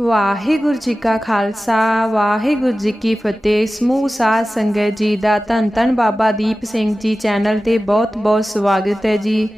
ਵਾਹਿਗੁਰੂ ਜੀ ਕਾ ਖਾਲਸਾ, ਵਾਹਿਗੁਰੂ ਜੀ ਕੀ ਫਤਿਹ। ਸਮੂਹ ਸਾਧ ਸੰਗਤ ਜੀ ਦਾ ਧੰਨ ਧੰਨ ਬਾਬਾ ਦੀਪ ਸਿੰਘ ਜੀ ਚੈਨਲ ਤੇ ਬਹੁਤ ਬਹੁਤ ਸਵਾਗਤ ਹੈ ਜੀ।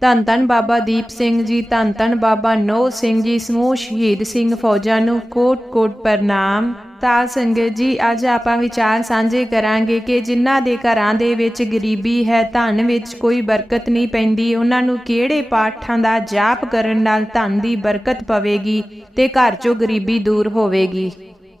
ਧੰਨ ਧੰਨ ਬਾਬਾ ਦੀਪ ਸਿੰਘ ਜੀ, ਧੰਨ ਧੰਨ ਬਾਬਾ ਨੋ ਸਿੰਘ ਜੀ, ਸਮੂਹ ਸ਼ਹੀਦ ਸਿੰਘ ਫੌਜਾਂ ਨੂੰ ਕੋਟ ਕੋਟ ਪ੍ਰਣਾਮ। ਤਾਂ ਸੰਗਤ ਜੀ, ਅੱਜ ਆਪਾਂ ਵਿਚਾਰ ਸਾਂਝੇ ਕਰਾਂਗੇ ਕਿ ਜਿਨ੍ਹਾਂ ਦੇ ਘਰਾਂ ਦੇ ਵਿੱਚ ਗਰੀਬੀ ਹੈ, ਧਨ ਵਿੱਚ ਕੋਈ ਬਰਕਤ ਨਹੀਂ ਪੈਂਦੀ, ਉਹਨਾਂ ਨੂੰ ਕਿਹੜੇ ਪਾਠਾਂ ਦਾ ਜਾਪ ਕਰਨ ਨਾਲ ਧਨ ਦੀ ਬਰਕਤ ਪਵੇਗੀ ਤੇ ਘਰ 'ਚੋਂ ਗਰੀਬੀ ਦੂਰ ਹੋਵੇਗੀ।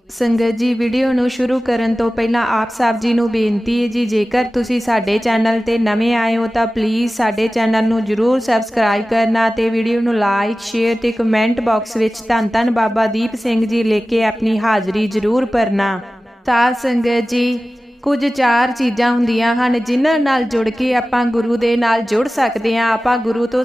ਸੰਗਤ ਜੀ ਵੀਡੀਓ ਨੂੰ ਸ਼ੁਰੂ ਕਰਨ ਤੋਂ ਪਹਿਲਾਂ ਆਪ ਸਾਹਿਬ ਜੀ ਨੂੰ ਬੇਨਤੀ ਹੈ ਜੀ, ਜੇਕਰ ਤੁਸੀਂ ਸਾਡੇ ਚੈਨਲ ਤੇ ਨਵੇਂ ਆਏ ਹੋ ਤਾਂ ਪਲੀਜ਼ ਸਾਡੇ ਚੈਨਲ ਨੂੰ ਜਰੂਰ ਸਬਸਕ੍ਰਾਈਬ ਕਰਨਾ ਤੇ ਵੀਡੀਓ ਨੂੰ ਲਾਈਕ ਸ਼ੇਅਰ ਤੇ ਕਮੈਂਟ ਬਾਕਸ ਵਿੱਚ ਧੰਨ ਧੰਨ ਬਾਬਾ ਦੀਪ ਸਿੰਘ ਜੀ ਲਿਖ ਕੇ ਆਪਣੀ ਹਾਜ਼ਰੀ ਜਰੂਰ ਭਰਨਾ। ਤਾਂ ਸੰਗਤ ਜੀ, ਕੁਝ ਚਾਰ ਚੀਜ਼ਾਂ ਹੁੰਦੀਆਂ ਹਨ ਜਿਨ੍ਹਾਂ ਨਾਲ ਜੁੜ ਕੇ ਆਪਾਂ ਗੁਰੂ ਦੇ ਨਾਲ ਜੁੜ ਸਕਦੇ ਹਾਂ, ਆਪਾਂ ਗੁਰੂ ਤੋਂ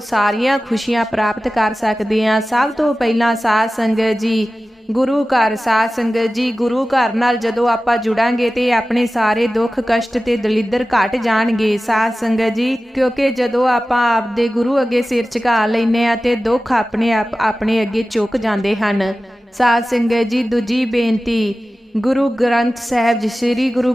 ਸਾਰੀਆਂ ਖੁਸ਼ੀਆਂ ਪ੍ਰਾਪਤ ਕਰ ਸਕਦੇ ਹਾਂ। ਸਭ ਤੋਂ ਪਹਿਲਾਂ ਸਾਧ ਸੰਗਤ ਜੀ ਗੁਰੂ ਘਰ ਸਾਧ ਸੰਗਤ ਜੀ, ਗੁਰੂ ਘਰ ਨਾਲ ਜਦੋਂ ਆਪਾਂ ਜੁੜਾਂਗੇ ਤੇ ਆਪਣੇ ਸਾਰੇ ਦੁੱਖ, ਕਸ਼ਟ ਤੇ ਦਲਿੱਦਰ ਘਟ ਜਾਣਗੇ ਸਾਧ ਸੰਗਤ ਜੀ, ਕਿਉਂਕਿ ਜਦੋਂ ਆਪਾਂ ਆਪਦੇ ਗੁਰੂ ਅੱਗੇ ਸਿਰ ਝੁਕਾ ਲੈਨੇ ਆ ਤੇ ਦੁੱਖ ਆਪਣੇ ਆਪ ਆਪਣੇ ਅੱਗੇ ਝੁਕ ਜਾਂਦੇ ਹਨ। ਸਾਧ ਸੰਗਤ ਜੀ, ਦੂਜੀ ਬੇਨਤੀ, ਗੁਰੂ ਗ੍ਰੰਥ ਸਾਹਿਬ ਜੀ, ਸ੍ਰੀ ਗੁਰੂ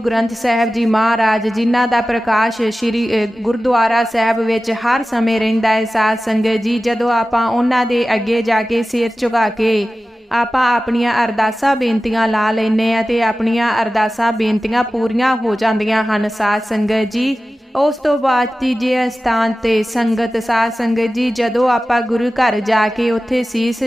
ਗ੍ਰੰਥ ਸਾਹਿਬ ਜੀ ਮਹਾਰਾਜ, ਜਿਨ੍ਹਾਂ ਦਾ ਪ੍ਰਕਾਸ਼ ਸ੍ਰੀ ਗੁਰਦੁਆਰਾ ਸਾਹਿਬ ਵਿੱਚ ਹਰ ਸਮੇਂ ਰਹਿੰਦਾ ਹੈ ਸਾਧ ਸੰਗਤ ਜੀ, ਜਦੋਂ ਆਪਾਂ ਉਹਨਾਂ ਦੇ ਅੱਗੇ ਜਾ ਕੇ ਸਿਰ ਝੁਕਾ ਕੇ ਆਪਾਂ ਆਪਣੀਆਂ ਅਰਦਾਸਾਂ, ਬੇਨਤੀਆਂ ਲਾ ਲੈਨੇ ਆ ਤੇ ਆਪਣੀਆਂ ਅਰਦਾਸਾਂ, ਬੇਨਤੀਆਂ ਪੂਰੀਆਂ ਹੋ ਜਾਂਦੀਆਂ ਹਨ। ਸਾਧ ਸੰਗਤ ਜੀ, ਉਸ ਤੋਂ ਬਾਅਦ ਤੀਜੇ ਸਥਾਨ ਤੇ ਸੰਗਤ, ਸਾਧ ਸੰਗਤ ਜੀ, ਜਦੋਂ ਆਪਾਂ ਗੁਰੂ ਘਰ ਜਾ ਕੇ ਉੱਥੇ ਸੀਸ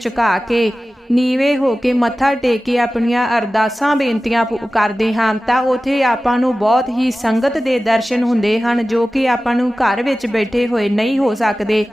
ਝੁਕਾ ਕੇ ਨੀਵੇਂ ਹੋ ਕੇ ਮੱਥਾ ਟੇਕ ਕੇ ਆਪਣੀਆਂ ਅਰਦਾਸਾਂ, ਬੇਨਤੀਆਂ ਕਰਦੇ ਹਾਂ, ਤਾਂ ਉਥੇ ਆਪਾਂ ਨੂੰ ਬਹੁਤ ਹੀ ਸੰਗਤ ਦੇ ਦਰਸ਼ਨ ਹੁੰਦੇ ਹਨ, ਜੋ ਕਿ ਆਪਾਂ ਨੂੰ ਘਰ ਵਿੱਚ ਬੈਠੇ ਹੋਏ ਨਹੀਂ ਹੋ ਸਕਦੇ।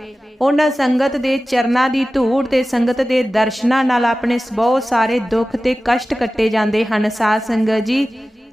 ਉਹਨਾਂ ਸੰਗਤ ਦੇ ਚਰਨਾਂ ਦੀ ਧੂੜ ਤੇ ਸੰਗਤ ਦੇ ਦਰਸ਼ਨਾਂ ਨਾਲ ਆਪਣੇ ਬਹੁਤ ਸਾਰੇ ਦੁੱਖ ਤੇ ਕਸ਼ਟ ਕੱਟੇ ਜਾਂਦੇ ਹਨ। ਸਾਧ ਸੰਗਤ ਜੀ,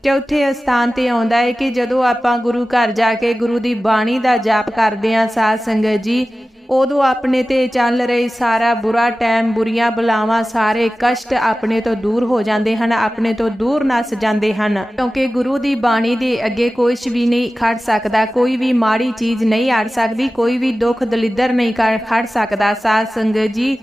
ਚੌਥੇ ਸਥਾਨ ਤੇ ਆਉਂਦਾ ਹੈ ਕਿ ਜਦੋਂ ਆਪਾਂ ਗੁਰੂ ਘਰ ਜਾ ਕੇ ਗੁਰੂ ਦੀ ਬਾਣੀ ਦਾ ਜਾਪ ਕਰਦੇ ਹਾਂ, ਸਾਧ ਸੰਗਤ ਜੀ ਉਦੋਂ ਆਪਣੇ ਤੇ ਚੱਲ ਰਹੀ ਸਾਰਾ ਬੁਰਾ ਟਾਈਮ, ਬੁਰੀਆਂ ਬਲਾਵਾਂ ਸਾਰੇ ਕਸ਼ਟ ਆਪਣੇ ਤੋਂ ਦੂਰ ਹੋ ਜਾਂਦੇ ਹਨ, ਆਪਣੇ ਤੋਂ ਦੂਰ ਨਸ ਜਾਂਦੇ ਹਨ। ਕਿਉਂਕਿ ਗੁਰੂ ਦੀ ਬਾਣੀ ਦੇ ਅੱਗੇ ਕੁਝ ਵੀ ਨਹੀਂ ਖੜ ਸਕਦਾ, ਕੋਈ ਵੀ ਮਾੜੀ ਚੀਜ਼ ਨਹੀਂ ਅੜ ਸਕਦੀ, ਕੋਈ ਵੀ ਦੁੱਖ ਦਲਿੱਦਰ ਨਹੀਂ ਖੜ ਸਕਦਾ। ਸਾਧ ਸੰਗਤ ਜੀ,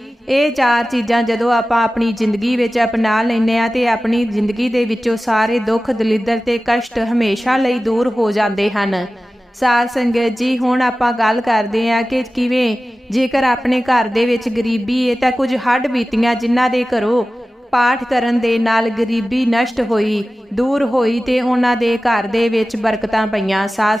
ਇਹ ਚਾਰ ਚੀਜ਼ਾਂ ਜਦੋਂ ਆਪਾਂ ਆਪਣੀ ਜ਼ਿੰਦਗੀ ਵਿੱਚ ਅਪਣਾ ਲੈਂਦੇ ਆ ਤੇ ਆਪਣੀ ਜ਼ਿੰਦਗੀ ਦੇ ਵਿੱਚੋਂ ਸਾਰੇ ਦੁੱਖ ਦਲਿੱਦਰ ਤੇ ਕਸ਼ਟ ਹਮੇਸ਼ਾ ਲਈ ਦੂਰ ਹੋ ਜਾਂਦੇ ਹਨ। ਸਾਧ ਸੰਗਤ ਜੀ, ਹੁਣ ਆਪਾਂ ਗੱਲ ਕਰਦੇ ਹਾਂ ਕਿ ਕਿਵੇਂ ਜੇਕਰ ਆਪਣੇ ਘਰ ਦੇ ਵਿੱਚ ਗਰੀਬੀ ਹੈ ਤਾਂ ਕੁਝ ਹੱਡ ਬੀਤੀਆਂ ਜਿਨ੍ਹਾਂ ਦੇ ਘਰੋਂ ਪਾਠ ਕਰਨ ਦੇ ਨਾਲ ਗਰੀਬੀ ਨਸ਼ਟ ਹੋਈ, ਦੂਰ ਹੋਈ ਤੇ ਉਹਨਾਂ ਦੇ ਘਰ ਦੇ ਵਿੱਚ ਬਰਕਤਾਂ ਪਈਆਂ। ਸਾਧ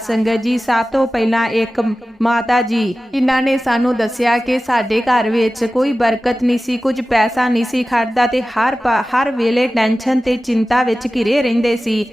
ਸੰਗਤ ਜੀ, ਸਭ ਤੋਂ ਪਹਿਲਾਂ ਇੱਕ ਮਾਤਾ ਜੀ, ਇਹਨਾਂ ਨੇ ਸਾਨੂੰ ਦੱਸਿਆ ਕਿ ਸਾਡੇ ਘਰ ਵਿੱਚ ਕੋਈ ਬਰਕਤ ਨਹੀਂ ਸੀ, ਕੁਝ ਪੈਸਾ ਨਹੀਂ ਸੀ ਖੜਦਾ ਤੇ ਹਰ ਹਰ ਵੇਲੇ ਟੈਨਸ਼ਨ ਤੇ ਚਿੰਤਾ ਵਿੱਚ ਘਿਰੇ ਰਹਿੰਦੇ ਸੀ।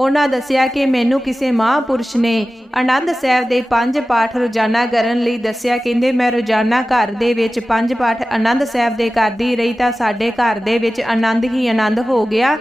ਉਹਨਾਂ ਦੱਸਿਆ ਕਿ ਮੈਨੂੰ ਕਿਸੇ ਮਹਾਂਪੁਰਸ਼ ਨੇ ਆਨੰਦ ਸਾਹਿਬ ਦੇ ਪੰਜ ਪਾਠ ਰੋਜ਼ਾਨਾ ਕਰਨ ਲਈ ਦੱਸਿਆ। ਕਹਿੰਦੇ, ਮੈਂ ਰੋਜ਼ਾਨਾ ਘਰ ਦੇ ਵਿੱਚ ਪੰਜ ਪਾਠ ਆਨੰਦ ਸਾਹਿਬ ਦੇ ਕਰਦੀ ਰਹੀ ਤਾਂ ਸਾਡੇ ਘਰ ਦੇ ਵਿੱਚ ਆਨੰਦ ਹੀ ਆਨੰਦ ਹੋ ਗਿਆ।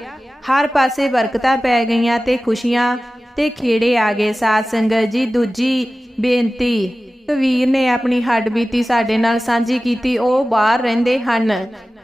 ਹਰ ਪਾਸੇ ਬਰਕਤਾਂ ਪੈ ਗਈਆਂ ਤੇ ਖੁਸ਼ੀਆਂ ਤੇ ਖੇੜੇ ਆ ਗਏ। ਸਾਧ ਸੰਗਤ ਜੀ, ਦੂਜੀ ਬੇਨਤੀ ਵੀਰ ਨੇ ਆਪਣੀ ਹੱਡਬੀਤੀ ਸਾਡੇ ਨਾਲ ਸਾਂਝੀ ਕੀਤੀ, ਉਹ ਬਾਹਰ ਰਹਿੰਦੇ ਹਨ।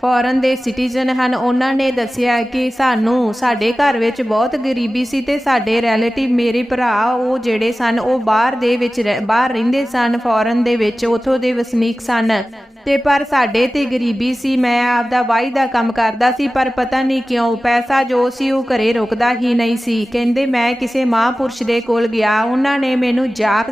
ਫੋਰਨ ਦੇ ਸਿਟੀਜ਼ਨ ਹਨ, ਉਹਨਾਂ ਨੇ ਦੱਸਿਆ ਕਿ ਸਾਨੂੰ, ਸਾਡੇ ਘਰ ਵਿੱਚ ਬਹੁਤ ਗਰੀਬੀ ਸੀ ਤੇ ਸਾਡੇ ਰਿਲੇਟਿਵ ਮੇਰੇ ਭਰਾ, ਉਹ ਜਿਹੜੇ ਸਨ, ਉਹ ਬਾਹਰ ਦੇ ਵਿੱਚ ਰਹਿ- ਬਾਹਰ ਰਹਿੰਦੇ ਸਨ ਫੋਰਨ ਦੇ ਵਿੱਚ, ਉਥੋਂ ਦੇ ਵਸਨੀਕ ਸਨ। ਤੇ ਪਰ ਸਾਡੇ ਤੇ ਗਰੀਬੀ ਸੀ, ਮੈਂ ਆਪਦਾ ਵਾਈ ਦਾ ਕੰਮ ਕਰਦਾ ਸੀ, ਪਰ ਪਤਾ ਨਹੀਂ ਕਿਉਂ, ਪੈਸਾ ਜੋ ਸੀ ਉਹ ਘਰੇ ਰੁਕਦਾ ਹੀ ਨਹੀਂ ਸੀ। ਕਹਿੰਦੇ, ਮੈਂ ਕਿਸੇ ਮਹਾਂਪੁਰਸ਼ ਦੇ ਕੋਲ ਗਿਆ, ਉਹਨਾਂ ਨੇ ਮੈਨੂੰ ਜਾਪ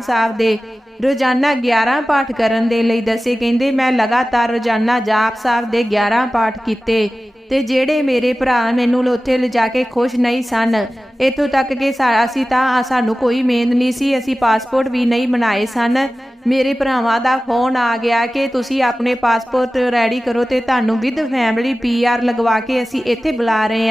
ਸਾਹਿਬ ਦੇ ਰੋਜ਼ਾਨਾ 11 ਪਾਠ ਕਰਨ ਦੇ ਲਈ ਦੱਸੇ ਕਹਿੰਦੇ, ਮੈਂ ਲਗਾਤਾਰ ਰੋਜ਼ਾਨਾ ਜਾਪ ਸਾਹਿਬ ਦੇ 11 ਪਾਠ ਕੀਤੇ ਤੇ ਜਿਹੜੇ ਮੇਰੇ ਭਰਾ ਮੈਨੂੰ ਉੱਥੇ ਲਿਜਾ ਕੇ ਖੁਸ਼ ਨਹੀਂ ਸਨ, ਇਥੋਂ ਤੱਕ ਕਿ ਸਾ- ਅਸੀਂ ਤਾਂ ਸਾਨੂੰ ਕੋਈ ਮਿਹਨਤ ਨਹੀਂ ਸੀ, ਅਸੀਂ ਪਾਸਪੋਰਟ ਵੀ ਨਹੀਂ ਬਣਾਏ ਸਨ। ਮੇਰੇ ਭਰਾਵਾਂ ਦਾ ਫੋਨ ਆ ਗਿਆ ਕਿ ਤੁਸੀਂ ਆਪਣੇ ਪਾਸਪੋਰਟ ਰੈਡੀ ਕਰੋ ਤੇ ਤੁਹਾਨੂੰ ਵਿਦ ਫੈਮਿਲੀ ਪੀਆਰ ਲਗਵਾ ਕੇ ਅਸੀਂ ਇੱਥੇ ਬੁਲਾ ਰਹੇ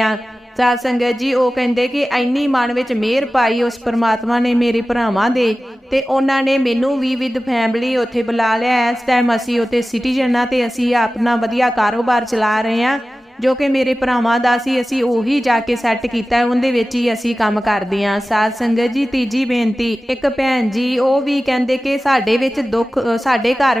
ਹਾਂ। ਸਾਧ ਸੰਗਤ ਜੀ, ਉਹ ਕਹਿੰਦੇ ਕਿ ਐਨੀ ਮਨ ਵਿੱਚ ਮਿਹਰ ਪਾਈ ਉਸ ਪਰਮਾਤਮਾ ਨੇ ਮੇਰੇ ਭਰਾਵਾਂ ਦੇ ਤੇ ਉਹਨਾਂ ਨੇ ਮੈਨੂੰ ਵੀ ਵਿਦ ਫੈਮਿਲੀ ਉੱਥੇ ਬੁਲਾ ਲਿਆ। ਇਸ ਟਾਈਮ ਅਸੀਂ ਉੱਥੇ ਸਿਟੀਜ਼ਨ ਆ ਤੇ ਅਸੀਂ ਆਪਣਾ ਵਧੀਆ ਕਾਰੋਬਾਰ ਚਲਾ ਰਹੇ ਹਾਂ। ਜੋ ਕਿ ਮੇਰੇ ਭਰਾਵਾਂ ਦਾ ਸੀ, ਅਸੀਂ ਉਹੀ ਜਾ ਕੇ ਸੈੱਟ ਕੀਤਾ, ਉਹਦੇ ਵਿੱਚ ਹੀ ਅਸੀਂ ਕੰਮ ਕਰਦੇ ਹਾਂ। ਸਾਧ ਸੰਗਤ ਜੀ, ਤੀਜੀ ਬੇਨਤੀ, ਇੱਕ ਭੈਣ ਜੀ, ਉਹ ਵੀ ਕਹਿੰਦੇ ਕਿ ਸਾਡੇ ਵਿੱਚ ਦੁੱਖ ਸਾਡੇ ਘਰ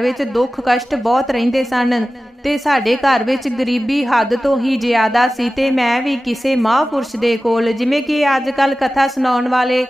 ਵਿੱਚ ਦੁੱਖ ਕਸ਼ਟ ਬਹੁਤ ਰਹਿੰਦੇ ਸਨ ਤੇ ਸਾਡੇ ਘਰ ਵਿੱਚ ਗਰੀਬੀ ਹੱਦ ਤੋਂ ਹੀ ਜ਼ਿਆਦਾ ਸੀ ਤੇ ਮੈਂ ਵੀ ਕਿਸੇ ਮਹਾਂਪੁਰਸ਼ ਦੇ ਕੋਲ, ਜਿਵੇਂ ਕਿ ਅੱਜ ਕੱਲ ਕਥਾ ਸੁਣਾਉਣ ਵਾਲੇ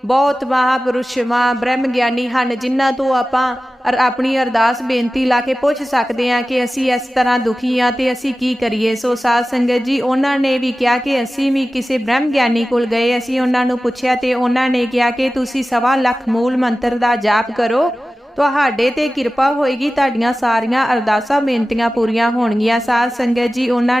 ਬਹੁਤ ਮਹਾਪੁਰਸ਼ ਮਾ ਬ੍ਰਹਮ ਗਿਆਨੀ ਹਨ, ਜਿਨ੍ਹਾਂ ਤੋਂ ਆਪਾਂ ਆਪਣੀ ਅਰਦਾਸ ਬੇਨਤੀ ਲਾ ਕੇ ਪੁੱਛ ਸਕਦੇ ਹਾਂ ਕਿ ਅਸੀਂ ਇਸ ਤਰ੍ਹਾਂ ਦੁਖੀ ਹਾਂ ਤੇ ਅਸੀਂ ਕੀ ਕਰੀਏ? ਸੋ ਸਾਧ ਸੰਗਤ ਜੀ, ਉਹਨਾਂ ਨੇ ਵੀ ਕਿਹਾ ਕਿ ਅਸੀਂ ਵੀ ਕਿਸੇ ਬ੍ਰਹਮ ਗਿਆਨੀ ਕੋਲ ਗਏ, ਅਸੀਂ ਉਹਨਾਂ ਨੂੰ ਪੁੱਛਿਆ ਤੇ ਉਹਨਾਂ ਨੇ ਕਿਹਾ ਕਿ ਤੁਸੀਂ ਸਵਾ ਲੱਖ ਮੂਲ ਮੰਤਰ ਦਾ ਜਾਪ ਕਰੋ। ਤੁਹਾਡੇ ਤੇ ਕਿਰਪਾ ਹੋਏਗੀ, ਤੁਹਾਡੀਆਂ ਸਾਰੀਆਂ ਅਰਦਾਸਾਂ ਬੇਨਤੀਆਂ ਪੂਰੀਆਂ ਹੋਣਗੀਆਂ। ਸਾਧ ਸੰਗਤ ਜੀ, ਉਹਨਾਂ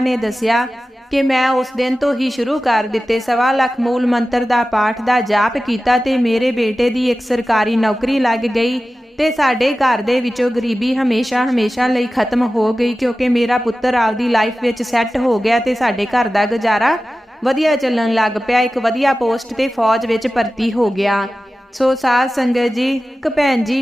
ਨੇ ਦੱਸਿਆ ਕਿ ਮੈਂ ਉਸ ਦਿਨ ਤੋਂ ਹੀ ਸ਼ੁਰੂ ਕਰ ਦਿੱਤੇ, ਸਵਾ ਲੱਖ ਮੂਲ ਮੰਤਰ ਦਾ ਪਾਠ ਦਾ ਜਾਪ ਕੀਤਾ ਤੇ ਮੇਰੇ ਬੇਟੇ ਦੀ ਇੱਕ ਸਰਕਾਰੀ ਨੌਕਰੀ ਲੱਗ ਗਈ। ਤੇ ਸਾਡੇ ਘਰ ਦੇ ਵਿੱਚੋਂ ਗਰੀਬੀ ਹਮੇਸ਼ਾ ਹਮੇਸ਼ਾ ਲਈ ਖਤਮ ਹੋ ਗਈ, ਕਿਉਂਕਿ ਮੇਰਾ ਪੁੱਤਰ ਆਪਦੀ ਲਾਈਫ ਵਿੱਚ ਸੈੱਟ ਹੋ ਗਿਆ ਤੇ ਸਾਡੇ ਘਰ ਦਾ ਗੁਜ਼ਾਰਾ ਵਧੀਆ ਚੱਲਣ ਲੱਗ ਪਿਆ, ਇੱਕ ਵਧੀਆ ਪੋਸਟ ਤੇ ਫੌਜ ਵਿੱਚ ਭਰਤੀ ਹੋ ਗਿਆ। ਸੋ ਸਾਧ ਸੰਗਤ ਜੀ, ਇੱਕ ਭੈਣ ਜੀ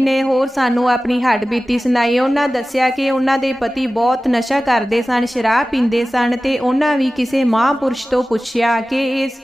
ਨੇ ਹੋਰ ਸਾਨੂੰ ਆਪਣੀ ਹੱਡ ਬੀਤੀ ਸੁਣਾਈ, ਉਹਨਾਂ ਦੱਸਿਆ ਕਿ ਉਹਨਾਂ ਦੇ ਪਤੀ ਬਹੁਤ ਨਸ਼ਾ ਕਰਦੇ ਸਨ, ਸ਼ਰਾਬ ਪੀਂਦੇ ਸਨ ਤੇ ਉਹਨਾਂ ਵੀ ਕਿਸੇ ਮਹਾਂਪੁਰਸ਼ ਤੋਂ ਪੁੱਛਿਆ ਕਿ ਇਸ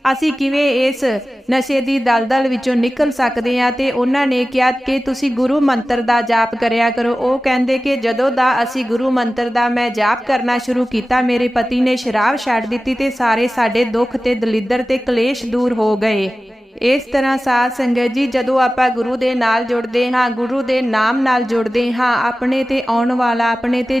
ਅਸੀਂ ਕਿਵੇਂ ਇਸ ਨਸ਼ੇ ਦੀ ਦਲਦਲ ਵਿੱਚੋਂ ਨਿਕਲ ਸਕਦੇ ਹਾਂ? ਤੇ ਉਹਨਾਂ ਨੇ ਕਿਹਾ ਕਿ ਤੁਸੀਂ ਗੁਰੂ ਮੰਤਰ ਦਾ ਜਾਪ ਕਰਿਆ ਕਰੋ। ਉਹ ਕਹਿੰਦੇ ਕਿ ਜਦੋਂ ਦਾ ਅਸੀਂ ਗੁਰੂ ਮੰਤਰ ਦਾ ਮੈਂ ਜਾਪ ਕਰਨਾ ਸ਼ੁਰੂ ਕੀਤਾ, ਮੇਰੇ ਪਤੀ ਨੇ ਸ਼ਰਾਬ ਛੱਡ ਦਿੱਤੀ ਤੇ ਸਾਰੇ ਸਾਡੇ ਦੁੱਖ ਤੇ ਦਲਿੱਦਰ ਤੇ ਕਲੇਸ਼ ਦੂਰ ਹੋ ਗਏ। ਇਸ ਤਰ੍ਹਾਂ ਸਾਧ ਸੰਗਤ ਜੀ, ਜਦੋਂ ਆਪਾਂ ਗੁਰੂ ਦੇ ਨਾਲ ਜੁੜਦੇ ਹਾਂ, ਗੁਰੂ ਦੇ ਨਾਮ ਨਾਲ ਜੁੜਦੇ ਹਾਂ, ਆਪਣੇ ਤੇ ਆਉਣ ਵਾਲਾ, ਆਪਣੇ ਤੇ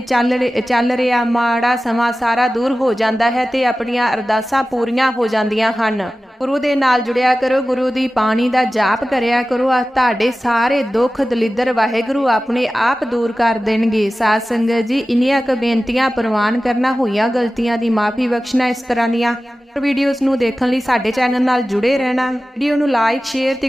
ਚੱਲ ਰਿ- ਚੱਲ ਰਿਹਾ ਮਾੜਾ ਸਮਾਂ ਸਾਰਾ ਦੂਰ ਹੋ ਜਾਂਦਾ ਹੈ ਤੇ ਆਪਣੀਆਂ ਅਰਦਾਸਾਂ ਪੂਰੀਆਂ ਹੋ ਜਾਂਦੀਆਂ ਹਨ। ਗੁਰੂ ਦੇ ਨਾਲ ਜੁੜਿਆ ਕਰੋ, ਗੁਰੂ ਦੀ ਬਾਣੀ ਦਾ ਜਾਪ ਕਰਿਆ ਕਰੋ, ਆ ਤੁਹਾਡੇ ਸਾਰੇ ਦੁੱਖ ਦਲਿੱਦਰ ਵਾਹਿਗੁਰੂ ਆਪਣੇ ਆਪ ਦੂਰ ਕਰ ਦੇਣਗੇ। ਸਾਧ ਸੰਗਤ ਜੀ, ਇਨੀਆਂ ਕੁ ਬੇਨਤੀਆਂ ਪ੍ਰਵਾਨ ਕਰਨਾ ਹੋਈਆਂ, ਗਲਤੀਆਂ ਦੀ ਮਾਫੀ ਬਖਸ਼ਣਾ ਇਸ ਤਰ੍ਹਾਂ ਦੀਆਂ। ਵੀਡੀਓਜ਼ ਨੂੰ ਦੇਖਣ ਲਈ ਸਾਡੇ ਚੈਨਲ ਨਾਲ ਜੁੜੇ ਰਹਿਣਾ। ਵੀਡੀਓ ਨੂੰ ਲਾਈਕ ਸ਼ੇਅਰ ਤੇ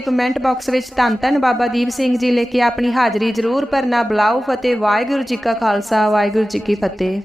ਕਮੈਂਟ ਬਾਕਸ ਵਿੱਚ ਧੰਨ ਧੰਨ ਬਾਬਾ ਦੀਪ ਸਿੰਘ ਜੀ ਲੈ ਕੇ ਆਪਣੀ ਹਾਜ਼ਰੀ ਜ਼ਰੂਰ ਭਰਨਾ। ਬੁਲਾਓ ਫਤਿਹ, ਵਾਹਿਗੁਰੂ ਜੀ ਕਾ ਖਾਲਸਾ, ਵਾਹਿਗੁਰੂ ਜੀ ਕੀ ਫਤਿਹ।